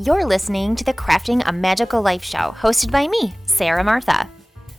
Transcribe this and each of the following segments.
You're listening to the Crafting a Magical Life show, hosted by me, Sara Martha.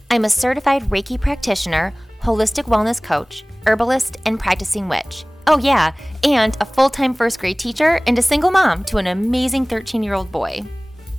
I'm a certified Reiki practitioner, holistic wellness coach, herbalist, and practicing witch. Oh, yeah, and a full time first grade teacher and a single mom to an amazing 13 year old boy.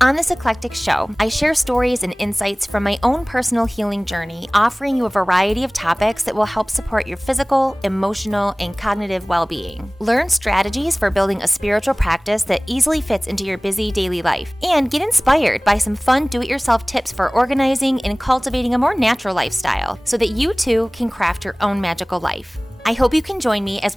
On this eclectic show, I share stories and insights from my own personal healing journey, offering you a variety of topics that will help support your physical, emotional, and cognitive well being. Learn strategies for building a spiritual practice that easily fits into your busy daily life, and get inspired by some fun do it yourself tips for organizing and cultivating a more natural lifestyle so that you too can craft your own magical life. I hope you can join me as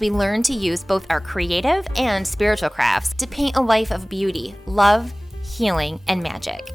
we learn to use both our creative and spiritual crafts to paint a life of beauty, love, healing, and magic.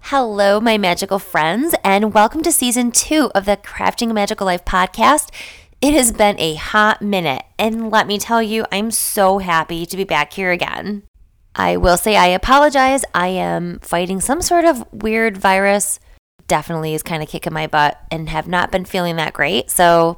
Hello, my magical friends, and welcome to season two of the Crafting a Magical Life podcast. It has been a hot minute, and let me tell you, I'm so happy to be back here again. I will say I apologize. I am fighting some sort of weird virus definitely is kind of kicking my butt and have not been feeling that great. So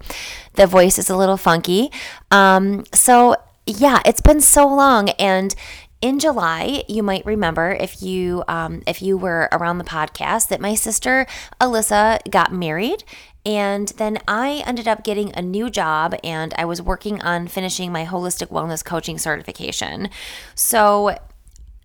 the voice is a little funky. Um, so yeah, it's been so long and in July, you might remember if you um, if you were around the podcast that my sister Alyssa got married, and then I ended up getting a new job, and I was working on finishing my holistic wellness coaching certification. So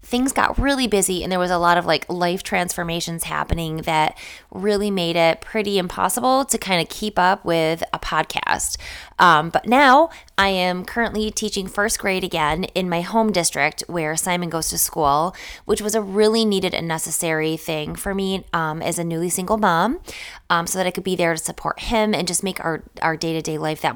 things got really busy and there was a lot of like life transformations happening that really made it pretty impossible to kind of keep up with a podcast. Um, but now I am currently teaching first grade again in my home district where Simon goes to school, which was a really needed and necessary thing for me um, as a newly single mom, um, so that I could be there to support him and just make our our day to day life that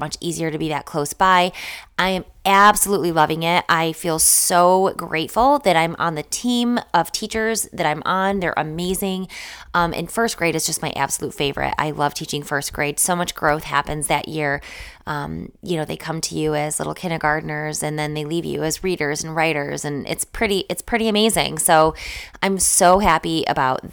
much easier to be that close by. I am absolutely loving it. I feel so grateful that I'm on the team of teachers that I'm on. They're amazing. Um, and first grade is just my absolute favorite. I love teaching first grade. So much growth happens that year um, you know they come to you as little kindergartners and then they leave you as readers and writers and it's pretty it's pretty amazing. So i'm so happy about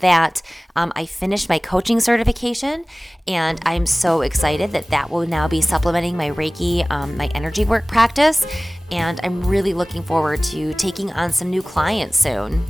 that. Um, i finished my coaching certification and i'm so excited that that will now be supplementing my reiki um, my energy work practice and i'm really looking forward to taking on some new clients soon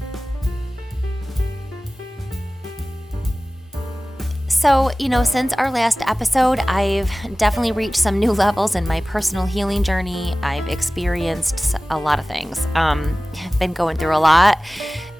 So, you know, since our last episode, I've definitely reached some new levels in my personal healing journey. I've experienced a lot of things. Um, been going through a lot,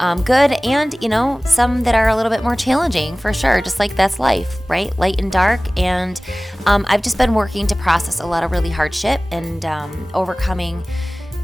um, good and, you know, some that are a little bit more challenging for sure, just like that's life, right? Light and dark. And um, I've just been working to process a lot of really hardship and um, overcoming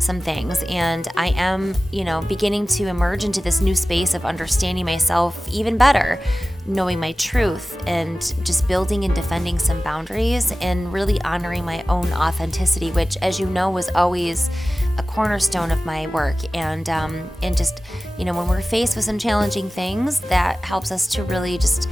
some things and I am, you know, beginning to emerge into this new space of understanding myself even better knowing my truth and just building and defending some boundaries and really honoring my own authenticity, which, as you know, was always a cornerstone of my work. And um, and just you know, when we're faced with some challenging things, that helps us to really just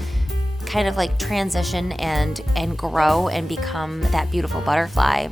kind of like transition and and grow and become that beautiful butterfly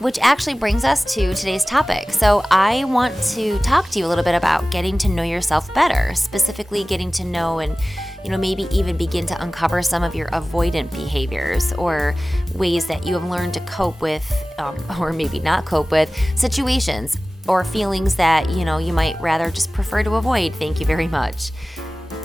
which actually brings us to today's topic. So, I want to talk to you a little bit about getting to know yourself better, specifically getting to know and you know, maybe even begin to uncover some of your avoidant behaviors or ways that you have learned to cope with, um, or maybe not cope with, situations or feelings that, you know, you might rather just prefer to avoid. Thank you very much.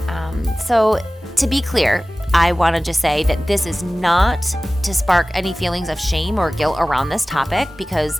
Um, so, to be clear, I want to just say that this is not to spark any feelings of shame or guilt around this topic because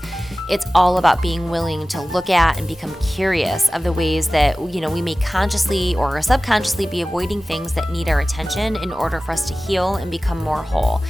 it's all about being willing to look at and become curious of the ways that you know we may consciously or subconsciously be avoiding things that need our attention in order for us to heal and become more whole.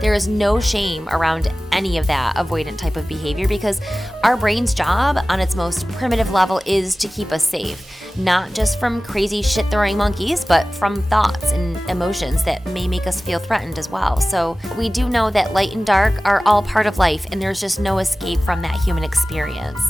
There is no shame around any of that avoidant type of behavior because our brain's job on its most primitive level is to keep us safe, not just from crazy shit throwing monkeys, but from thoughts and emotions that may make us feel threatened as well. So we do know that light and dark are all part of life and there's just no escape from that human experience.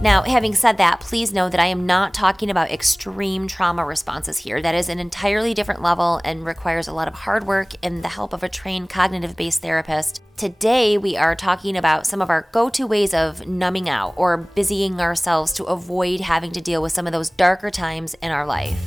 Now, having said that, please know that I am not talking about extreme trauma responses here. That is an entirely different level and requires a lot of hard work and the help of a trained cognitive based therapist. Today, we are talking about some of our go to ways of numbing out or busying ourselves to avoid having to deal with some of those darker times in our life.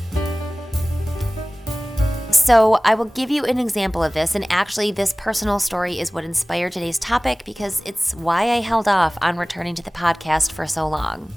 So, I will give you an example of this, and actually, this personal story is what inspired today's topic because it's why I held off on returning to the podcast for so long.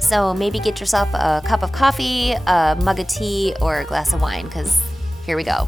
So, maybe get yourself a cup of coffee, a mug of tea, or a glass of wine because here we go.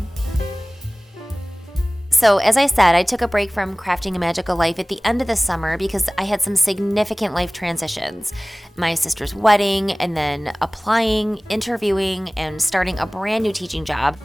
So, as I said, I took a break from crafting a magical life at the end of the summer because I had some significant life transitions. My sister's wedding, and then applying, interviewing, and starting a brand new teaching job.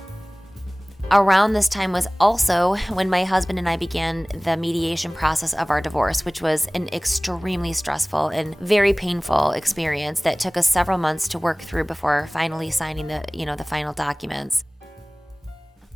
Around this time was also when my husband and I began the mediation process of our divorce, which was an extremely stressful and very painful experience that took us several months to work through before finally signing the, you know, the final documents.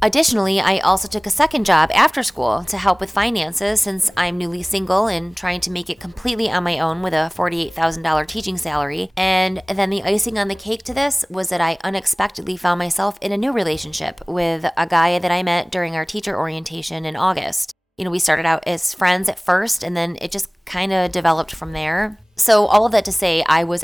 Additionally, I also took a second job after school to help with finances since I'm newly single and trying to make it completely on my own with a $48,000 teaching salary. And then the icing on the cake to this was that I unexpectedly found myself in a new relationship with a guy that I met during our teacher orientation in August. You know, we started out as friends at first and then it just kind of developed from there. So, all of that to say, I was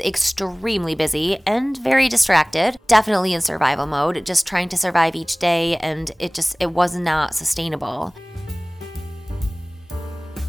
extremely busy and very distracted, definitely in survival mode, just trying to survive each day, and it just it was not sustainable.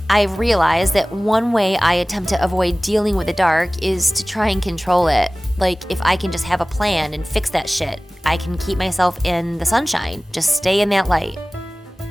I've realized that one way I attempt to avoid dealing with the dark is to try and control it. Like, if I can just have a plan and fix that shit, I can keep myself in the sunshine, just stay in that light.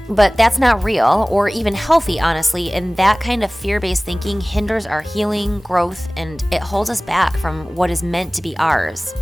But that's not real or even healthy, honestly, and that kind of fear based thinking hinders our healing, growth, and it holds us back from what is meant to be ours.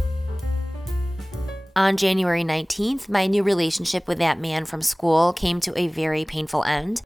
On January 19th, my new relationship with that man from school came to a very painful end.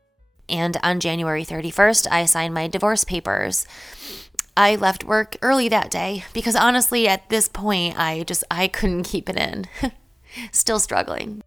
And on January 31st, I signed my divorce papers. I left work early that day because honestly, at this point, I just I couldn't keep it in. Still struggling.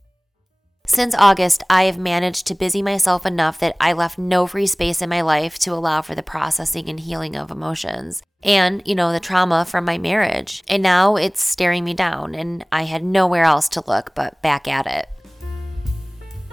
Since August, I have managed to busy myself enough that I left no free space in my life to allow for the processing and healing of emotions and, you know, the trauma from my marriage. And now it's staring me down, and I had nowhere else to look but back at it.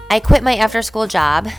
I quit my after school job.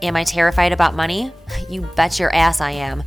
Am I terrified about money? You bet your ass I am.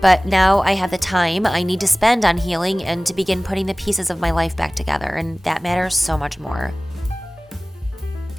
But now I have the time I need to spend on healing and to begin putting the pieces of my life back together, and that matters so much more.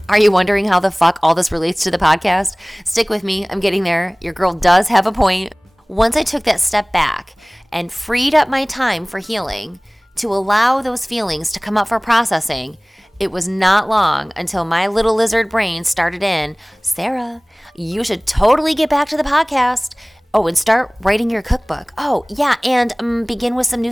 Are you wondering how the fuck all this relates to the podcast? Stick with me, I'm getting there. Your girl does have a point. Once I took that step back and freed up my time for healing to allow those feelings to come up for processing, it was not long until my little lizard brain started in Sara, you should totally get back to the podcast. Oh, and start writing your cookbook. Oh, yeah, and um, begin with some new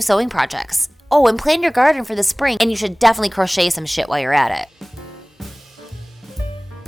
sewing projects. Oh, and plan your garden for the spring, and you should definitely crochet some shit while you're at it.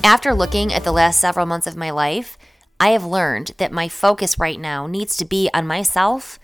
After looking at the last several months of my life, I have learned that my focus right now needs to be on myself,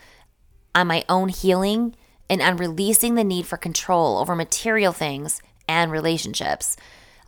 on my own healing, and on releasing the need for control over material things and relationships.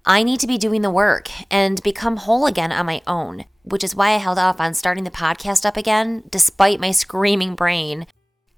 I need to be doing the work and become whole again on my own, which is why I held off on starting the podcast up again, despite my screaming brain.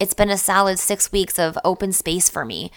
It's been a solid six weeks of open space for me.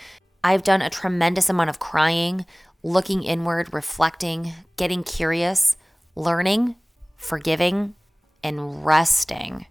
I've done a tremendous amount of crying, looking inward, reflecting, getting curious, learning, forgiving, and resting.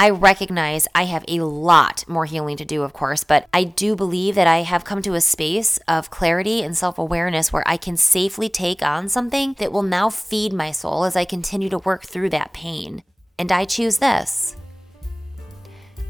I recognize I have a lot more healing to do, of course, but I do believe that I have come to a space of clarity and self awareness where I can safely take on something that will now feed my soul as I continue to work through that pain. And I choose this.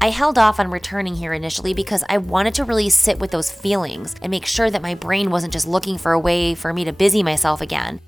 I held off on returning here initially because I wanted to really sit with those feelings and make sure that my brain wasn't just looking for a way for me to busy myself again.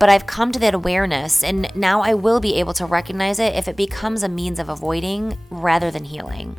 But I've come to that awareness, and now I will be able to recognize it if it becomes a means of avoiding rather than healing.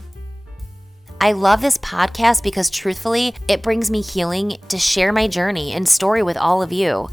I love this podcast because truthfully, it brings me healing to share my journey and story with all of you.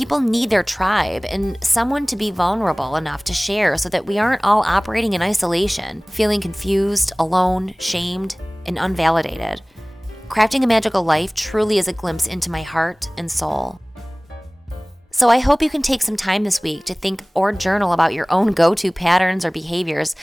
People need their tribe and someone to be vulnerable enough to share so that we aren't all operating in isolation, feeling confused, alone, shamed, and unvalidated. Crafting a Magical Life truly is a glimpse into my heart and soul. So I hope you can take some time this week to think or journal about your own go to patterns or behaviors.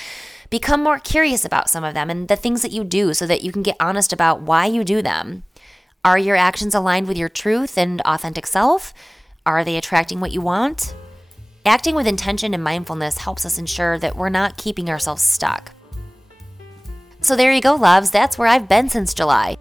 Become more curious about some of them and the things that you do so that you can get honest about why you do them. Are your actions aligned with your truth and authentic self? Are they attracting what you want? Acting with intention and mindfulness helps us ensure that we're not keeping ourselves stuck. So there you go, loves. That's where I've been since July.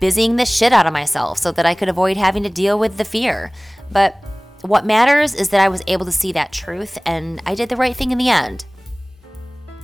busying the shit out of myself so that I could avoid having to deal with the fear. But what matters is that I was able to see that truth and I did the right thing in the end.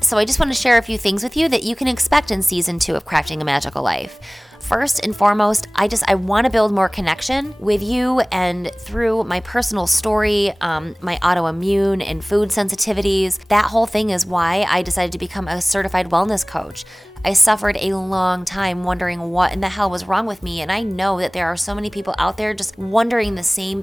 So I just want to share a few things with you that you can expect in season two of Crafting a Magical Life. First and foremost, I just I want to build more connection with you, and through my personal story, um, my autoimmune and food sensitivities. That whole thing is why I decided to become a certified wellness coach. I suffered a long time wondering what in the hell was wrong with me. And I know that there are so many people out there just wondering the same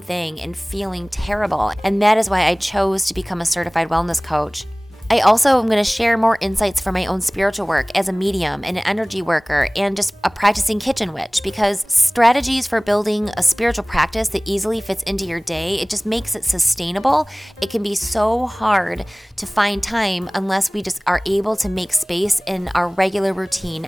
thing and feeling terrible. And that is why I chose to become a certified wellness coach. I also am going to share more insights from my own spiritual work as a medium and an energy worker and just a practicing kitchen witch because strategies for building a spiritual practice that easily fits into your day, it just makes it sustainable. It can be so hard to find time unless we just are able to make space in our regular routine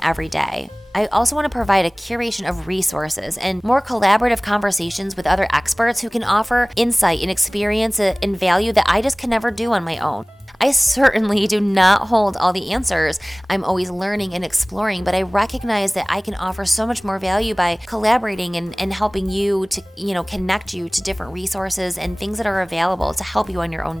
every day. I also want to provide a curation of resources and more collaborative conversations with other experts who can offer insight and experience and value that I just can never do on my own. I certainly do not hold all the answers. I'm always learning and exploring, but I recognize that I can offer so much more value by collaborating and, and helping you to, you know, connect you to different resources and things that are available to help you on your own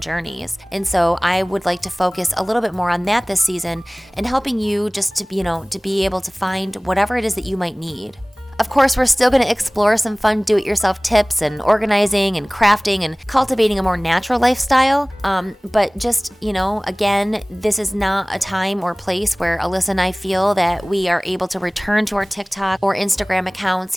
journeys. And so I would like to focus a little bit more on that this season and helping you just to, you know, to be able to find whatever it is that you might need. Of course, we're still going to explore some fun do it yourself tips and organizing and crafting and cultivating a more natural lifestyle. Um, but just, you know, again, this is not a time or place where Alyssa and I feel that we are able to return to our TikTok or Instagram accounts.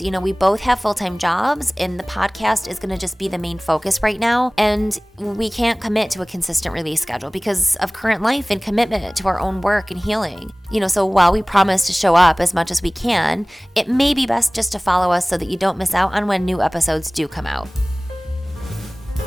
You know, we both have full time jobs, and the podcast is going to just be the main focus right now. And we can't commit to a consistent release schedule because of current life and commitment to our own work and healing. You know, so while we promise to show up as much as we can, it may be best just to follow us so that you don't miss out on when new episodes do come out.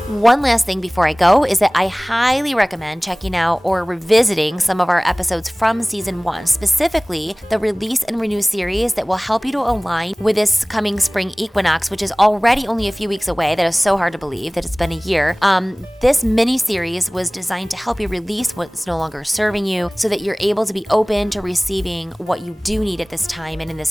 One last thing before I go is that I highly recommend checking out or revisiting some of our episodes from season one, specifically the Release and Renew series that will help you to align with this coming spring equinox, which is already only a few weeks away. That is so hard to believe that it's been a year. Um, this mini series was designed to help you release what's no longer serving you so that you're able to be open to receiving what you do need at this time and in this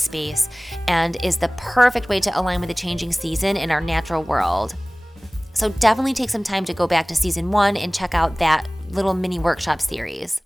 space, and is the perfect way to align with the changing season in our natural world. So definitely take some time to go back to season one and check out that little mini workshop series.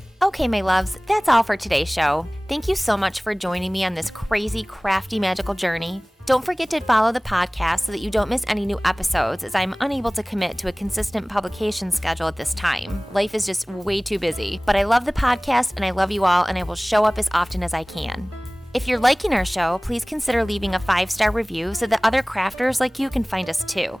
Okay, my loves, that's all for today's show. Thank you so much for joining me on this crazy, crafty, magical journey. Don't forget to follow the podcast so that you don't miss any new episodes, as I'm unable to commit to a consistent publication schedule at this time. Life is just way too busy. But I love the podcast and I love you all, and I will show up as often as I can. If you're liking our show, please consider leaving a five star review so that other crafters like you can find us too.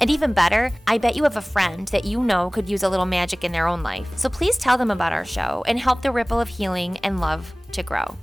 And even better, I bet you have a friend that you know could use a little magic in their own life. So please tell them about our show and help the ripple of healing and love to grow.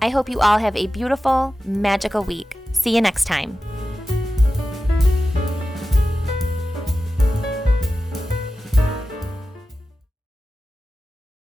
I hope you all have a beautiful, magical week. See you next time.